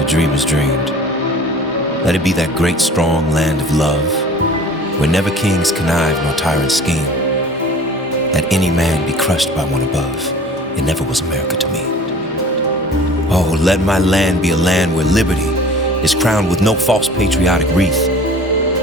the dream dreamers dreamed. Let it be that great strong land of love, where never kings connive nor tyrants scheme. That any man be crushed by one above. It never was America to me. Oh, let my land be a land where liberty is crowned with no false patriotic wreath,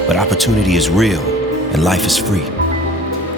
but opportunity is real and life is free.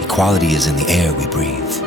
Equality is in the air we breathe.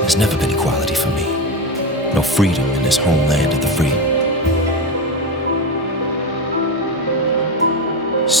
There's never been equality for me, no freedom in this homeland of the free.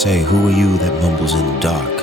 Say, who are you that mumbles in the dark?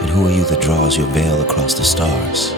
And who are you that draws your veil across the stars?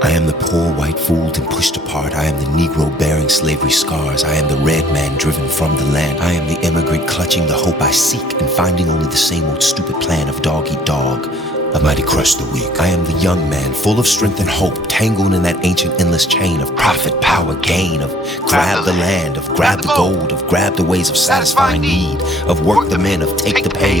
I am the poor white fooled and pushed apart. I am the Negro bearing slavery scars. I am the red man driven from the land. I am the immigrant clutching the hope I seek and finding only the same old stupid plan of dog eat dog, of mighty crush the weak. I am the young man full of strength and hope, tangled in that ancient endless chain of profit, power, gain, of grab the land, of grab the gold, of grab the ways of satisfying need, of work the men, of take the pay,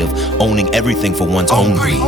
of owning everything for one's own greed.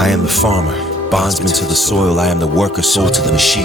I am the farmer, bondsman to the soil. I am the worker, sold to the machine.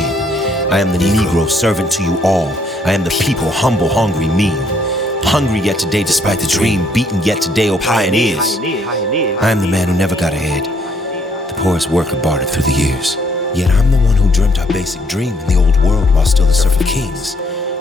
I am the Negro, servant to you all. I am the people, humble, hungry, mean. Hungry yet today, despite the dream. Beaten yet today, oh pioneers. I am the man who never got ahead. The poorest worker bartered through the years. Yet I'm the one who dreamt our basic dream in the old world while still the serf of kings.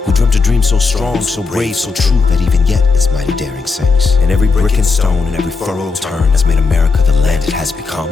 Who dreamt a dream so strong, so brave, so true that even yet its mighty daring sinks. And every brick and stone and every furrowed turn has made America the land it has become.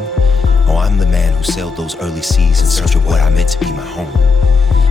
Oh, I'm the man who sailed those early seas in search of what I meant to be my home.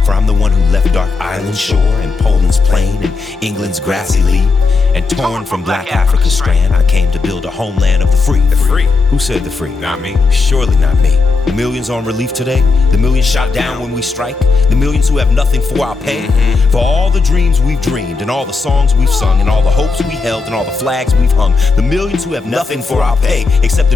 For I'm the one who left Dark Ireland's shore and Poland's plain and England's grassy lea. And torn from black Africa's strand, I came to build a homeland of the free. The free. Who said the free? Not me. Surely not me. The millions on relief today, the millions shot down when we strike, the millions who have nothing for our pay. Mm-hmm. For all the dreams we've dreamed, and all the songs we've sung, and all the hopes we held, and all the flags we've hung. The millions who have nothing for our pay, except the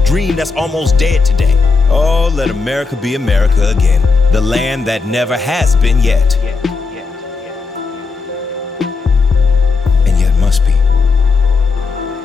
dream that's almost dead today. Oh, let America be America again, the land that never has been yet. And yet must be.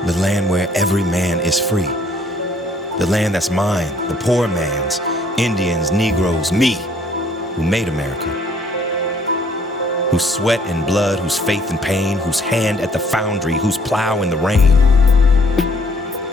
The land where every man is free. The land that's mine, the poor man's, Indians, Negroes, me, who made America. Whose sweat and blood, whose faith and pain, whose hand at the foundry, whose plow in the rain,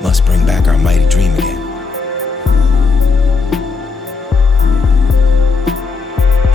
must bring back our mighty dream again.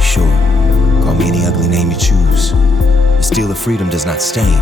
Sure, call me any ugly name you choose. The steel of freedom does not stain.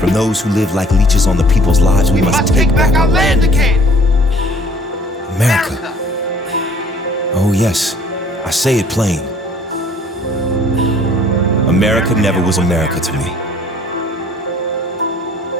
From those who live like leeches on the people's lives, we, We must take back our land again. America. Oh, yes, I say it plain. America never was America to me.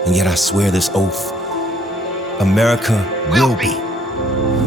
And yet I swear this oath America will be.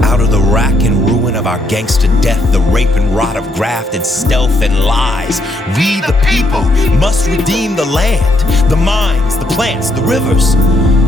Out of the rack and ruin of our gangster death, the rape and rot of graft and stealth and lies, we the people must redeem the land, the mines, the plants, the rivers,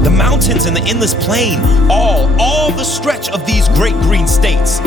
the mountains and the endless plain, all, all the stretch of these great green states,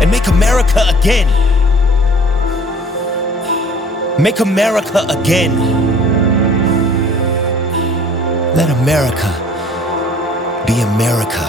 and make America again. Make America again. Let America be America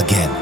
again.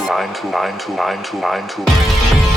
nine two nine two nine two nine two nine two.